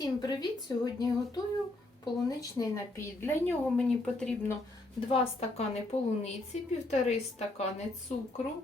Всім привіт! Сьогодні готую полуничний напій. Для нього мені потрібно 2 стакани полуниці, 1,5 стакани цукру,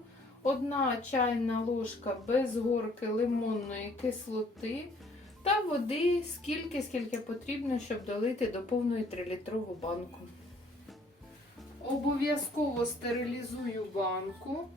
1 чайна ложка без горки лимонної кислоти та води скільки, скільки потрібно, щоб долити до повної 3-літрову банку. Обов'язково стерилізую банку.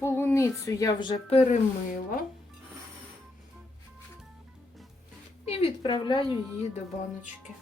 Полуницю я вже перемила і відправляю її до баночки.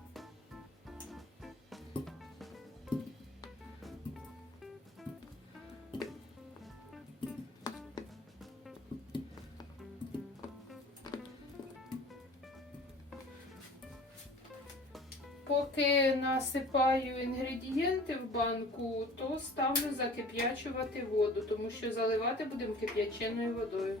Поки насипаю інгредієнти в банку, то ставлю закип'ячувати воду, тому що заливати будемо кип'яченою водою.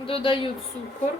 Додаю цукор.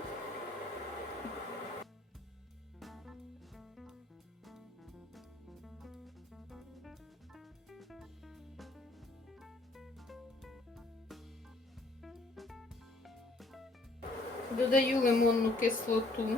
Додаю лимонну кислоту.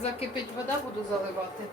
Закипить вода, буду заливати.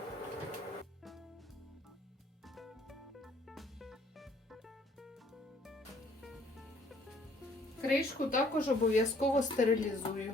Кришку також обов'язково стерилізую.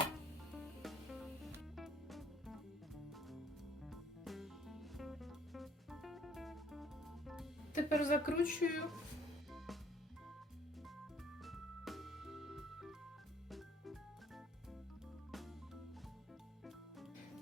Тепер закручую.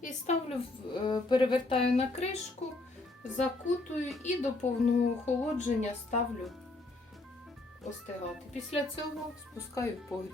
І ставлю, е, перевертаю на кришку, закутую і до повного охолодження ставлю остигати. Після цього спускаю в погріб.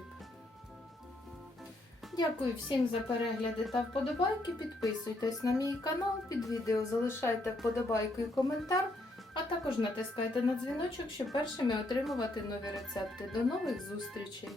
Дякую всім за перегляди та вподобайки. Підписуйтесь на мій канал під відео, залишайте вподобайку і коментар, а також натискайте на дзвіночок, щоб першими отримувати нові рецепти. До нових зустрічей!